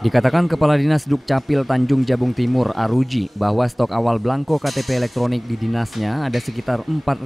Dikatakan Kepala Dinas Dukcapil Tanjung Jabung Timur Aruji bahwa stok awal belangko KTP elektronik di dinasnya ada sekitar 4.000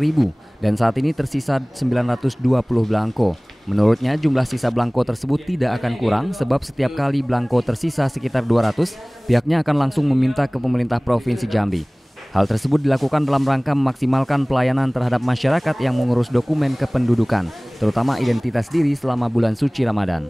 dan saat ini tersisa 920 belangko. Menurutnya jumlah sisa belangko tersebut tidak akan kurang sebab setiap kali belangko tersisa sekitar 200, pihaknya akan langsung meminta ke pemerintah Provinsi Jambi. Hal tersebut dilakukan dalam rangka memaksimalkan pelayanan terhadap masyarakat yang mengurus dokumen kependudukan, terutama identitas diri selama bulan suci Ramadan.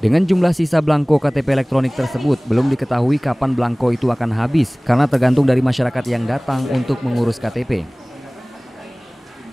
Dengan jumlah sisa belangko KTP elektronik tersebut, belum diketahui kapan belangko itu akan habis karena tergantung dari masyarakat yang datang untuk mengurus KTP.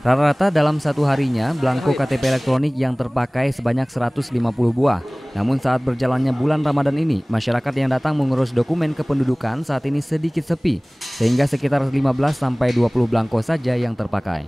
Rata-rata dalam satu harinya, belangko KTP elektronik yang terpakai sebanyak 150 buah. Namun saat berjalannya bulan Ramadan ini, masyarakat yang datang mengurus dokumen kependudukan saat ini sedikit sepi, sehingga sekitar 15 sampai 20 belangko saja yang terpakai.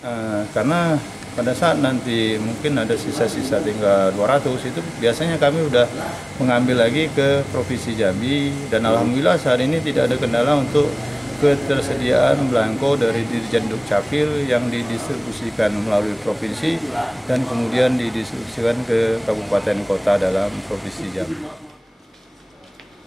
Uh, karena pada saat nanti mungkin ada sisa-sisa tinggal 200 itu biasanya kami sudah mengambil lagi ke Provinsi Jambi dan Alhamdulillah saat ini tidak ada kendala untuk ketersediaan belangko dari Dirjen Dukcapil yang didistribusikan melalui provinsi dan kemudian didistribusikan ke kabupaten kota dalam Provinsi Jambi.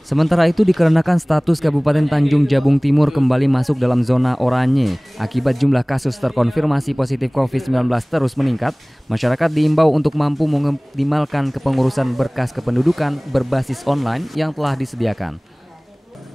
Sementara itu dikarenakan status Kabupaten Tanjung Jabung Timur kembali masuk dalam zona oranye akibat jumlah kasus terkonfirmasi positif COVID-19 terus meningkat, masyarakat diimbau untuk mampu mengoptimalkan kepengurusan berkas kependudukan berbasis online yang telah disediakan.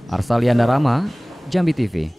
Arsalianda Rama, Jambi TV.